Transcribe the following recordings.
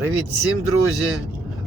Привіт всім, друзі!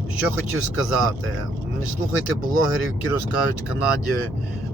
Що хотів сказати. Не слухайте блогерів, які розкажуть Канаді.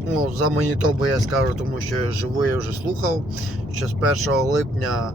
Ну, за Манітобу я скажу, тому що живу я вже слухав. Що з 1 липня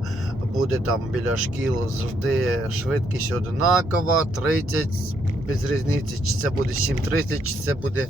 буде там біля шкіл завжди швидкість одинакова, 30, без різниці, чи це буде 7.30, чи це буде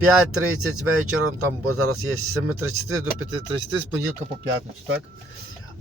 5.30 вечором, там, бо зараз є з 7.30 до 5.30 з понеділка по п'ятницю, так?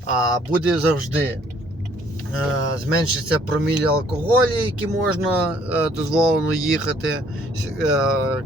А буде завжди. Е, Зменшиться проміль алкоголі, які можна е, дозволено їхати, е,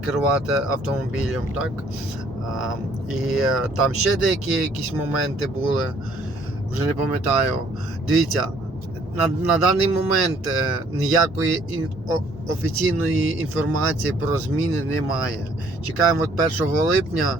керувати автомобілем. Так? І там ще деякі якісь моменти були, вже не пам'ятаю. Дивіться, на, на даний момент е, ніякої офіційної інформації про зміни немає. Чекаємо от 1 липня.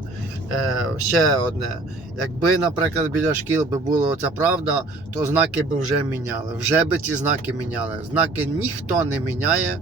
Е, ще одне. Якби, наприклад, біля шкіл би була оця правда, то знаки би вже міняли. Вже би ці знаки міняли. Знаки ніхто не міняє.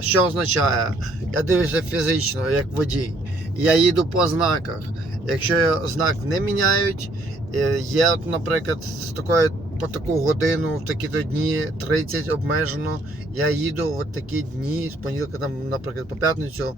Що означає? Я дивлюся фізично, як водій. Я їду по знаках. Якщо знак не міняють, е, є, наприклад, з такої по таку годину, в такі-то дні 30 обмежено. Я їду в такі дні, з понеділка, там, наприклад, по п'ятницю,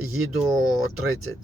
їду 30.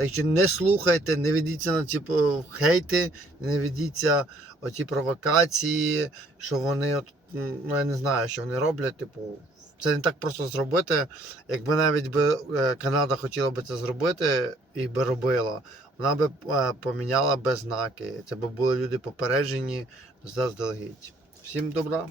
Так що не слухайте, не ведіться на ці е, хейти, не ведіться оці провокації, що вони, от, ну я не знаю, що вони роблять. Типу, це не так просто зробити. Якби навіть би е, Канада хотіла би це зробити і би робила, вона би е, поміняла би знаки. Це би були люди попереджені заздалегідь. Всім добра.